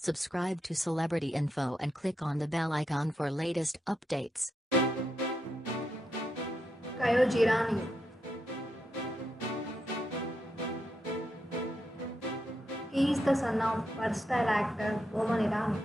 Subscribe to Celebrity Info and click on the bell icon for latest updates. Kayoze Irani. He is the son of versatile actor Boman Irani.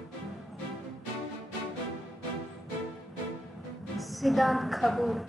Siddhant Kapoor.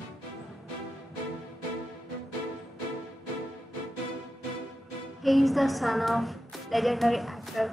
He is the son of legendary actor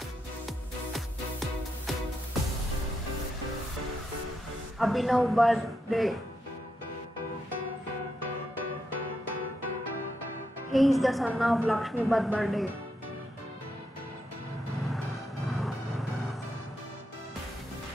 Abhinav Bardey. He is the son of Lakshmi Bhatt Bardey.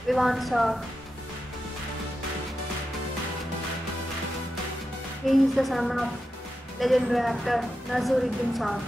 Vivan Shah. He is the son of legendary actor Naziruddin Shah.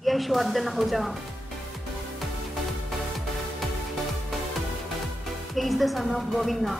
Yash Vardhan He is the son of Govinda.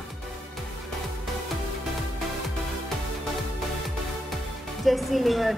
Jesse Lever.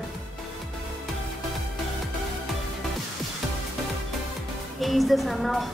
He is the son of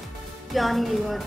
Johnny Lever.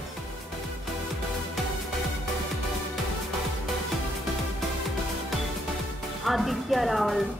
Aditya Rawal.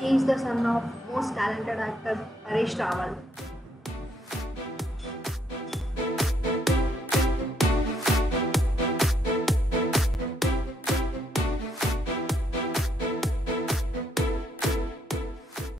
He is the son of most talented actor Paresh Rawal.